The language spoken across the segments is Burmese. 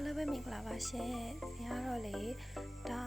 အားလုံးပဲမင်္ဂလာပါရှင်။ဒီကတော့လေဒါ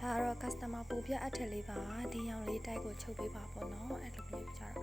ဒါကတော့ customer ပူပြအထက်လေးပါဒီရောင်လေးတိုက်ကိုချုပ်ပေးပါပေါ့နော်အဲ့လိုမျိုးကြတော့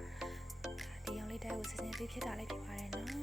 ဒီရောင်လေးတိုက်ကိုစစ်စစ်ပေးဖြစ်တာလေးဖြစ်ပါတယ်နော်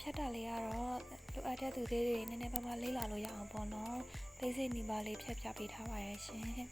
ဖြတ်တာလေးကတော့လိုအပ်တဲ့သူတွေတွေနည်းနည်းပါးပါးလေးလာလို့ရအောင်ပေါ့နော်သိစိတ်နီပါလေးဖြတ်ပြပေးထားပါရဲ့ရှင်ဒီ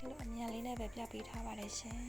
လိုအမြန်လေးနဲ့ပဲပြပေးထားပါတယ်ရှင်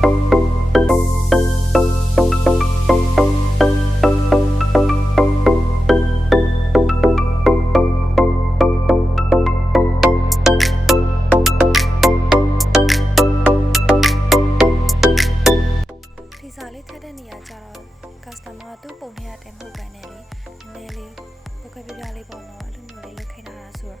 လေးထပ်တဲ့နေရာကျတော့ customer သူ့ပုံထဲကတည်းမဟုတ်ပဲနဲ့လေနည်းနည်းလေးဘုကပြပြလေးပေါ့နော်အဲ့လိုမျိုးလေးလုပ်ခိုင်းတာဆိုတော့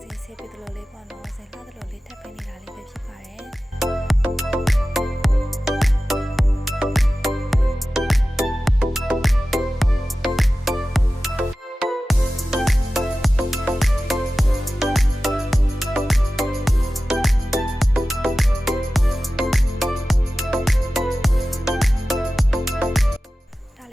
စင်စစ်ပြတယ်လို့လေးပေါ့နော်စင်လှတယ်လို့လေးထပ်ပေးနေတာလေးပဲဖြစ်ပါတယ်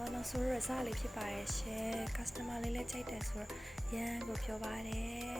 တော့နောက်ဆိုရစားလေးဖြစ်ပါတယ်ရှင် customer လေးလည်းကြိုက်တယ်ဆိုတော့ရန်ကိုပြောပါတယ်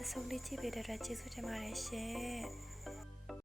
အဆုံးလေးကြည့်ပေးတဲ့အတွက်ကျေးဇူးတင်ပါတယ်ရှင်